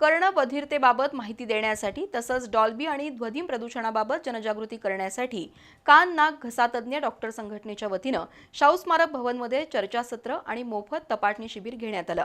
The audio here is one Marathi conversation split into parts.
कर्ण बधिरतेबाबत माहिती देण्यासाठी तसंच डॉल्बी आणि ध्वनी प्रदूषणाबाबत जनजागृती करण्यासाठी कान नाक घसातज्ञ डॉक्टर संघटनेच्या वतीनं शाहू स्मारक भवनमध्ये चर्चासत्र आणि मोफत तपासणी शिबिर घेण्यात आलं.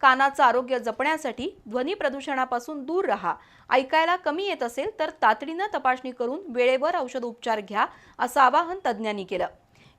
कानाचं आरोग्य जपण्यासाठी ध्वनी प्रदूषणापासून दूर राहा. ऐकायला कमी येत असेल तर तातडीनं तपासणी करून वेळेवर औषध उपचार घ्या असं आवाहन तज्ज्ञांनी केलं.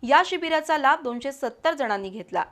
या शिबिराचा लाभ दोनशे सत्तर जणांनी घेतला.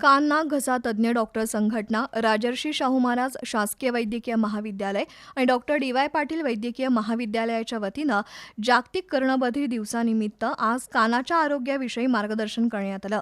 कान नाक घसा तज्ज्ञ डॉक्टर संघटना राजर्षी शाहू महाराज शासकीय वैद्यकीय महाविद्यालय आणि डॉक्टर डी वाय पाटील वैद्यकीय महाविद्यालयाच्या वतीनं जागतिक कर्णबधी दिवसानिमित्त आज कानाच्या आरोग्याविषयी मार्गदर्शन करण्यात आलं.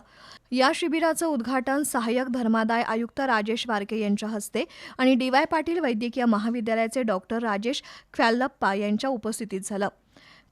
या शिबिराचं उद्घाटन सहाय्यक धर्मादाय आयुक्त राजेश वारके यांच्या हस्ते आणि डी वाय पाटील वैद्यकीय महाविद्यालयाचे डॉक्टर राजेश ख्वॅल्लप्पा यांच्या उपस्थितीत झालं.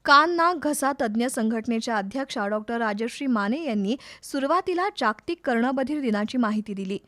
कान नाक घसा तज्ज्ञ संघटनेच्या अध्यक्षा डॉक्टर राजश्री माने यांनी सुरुवातीला जागतिक कर्णबधिर दिनाची माहिती दिली.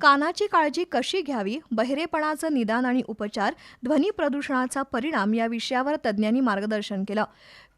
कानाची काळजी कशी घ्यावी बहिरेपणाचं निदान आणि उपचार ध्वनी प्रदूषणाचा परिणाम या विषयावर तज्ज्ञांनी मार्गदर्शन केलं.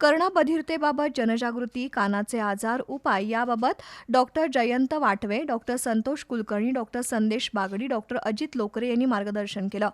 कर्णबधिरतेबाबत जनजागृती कानाचे आजार उपाय याबाबत doctor Jayant Watve doctor Santosh Kulkarni doctor Sandesh Bagdi doctor Ajit Lokare यांनी मार्गदर्शन केलं.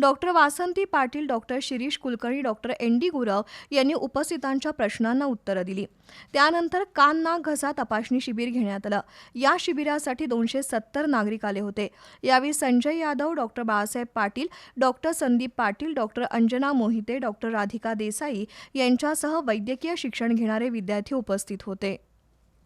Doctor Vasanti Patil doctor Shirish Kulkarni doctor N D Gurav यांनी उपस्थितांच्या प्रश्नांना उत्तरं दिली. त्यानंतर कान नाक घसा तपासणी शिबिर घेण्यात आलं. या शिबिरासाठी दोनशे सत्तर नागरिक आले होते. यावेळी Sanjay Yadav doctor Balasaheb Patil doctor Sandeep Patil doctor Anjana Mohite doctor Radhika Desai यांच्यासह वैद्यकीय शिक्षण घेणारे विद्यार्थी उपस्थित होते.